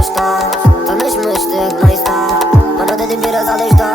başta. Tanışmıştık Mayıs'ta. Bana dedi biraz alışta.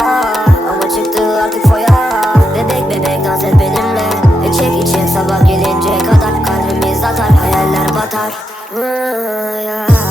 Ama çıktı artık foya. Bebek bebek dans et benimle. E çek içe sabah gelinceye kadar Kalbimiz atar hayaller batar.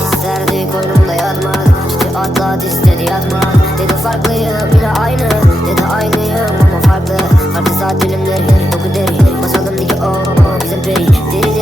İsterdi koynumda yatmaz. Ciddi atlat istedi yatmaz. Dedi farklıyım yine aynı. Dedi aynıyım ama farklı. Farklı saat dilimleri doku deri Masalımdaki o o bizim peri. Deri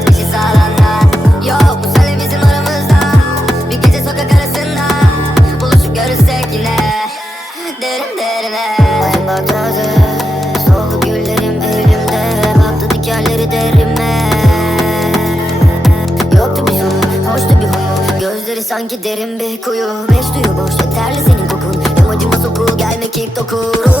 huyu Gözleri sanki derin bir kuyu. Beş duyu boş yeterli senin kokun. Amacıma sokul gelmek ilk dokur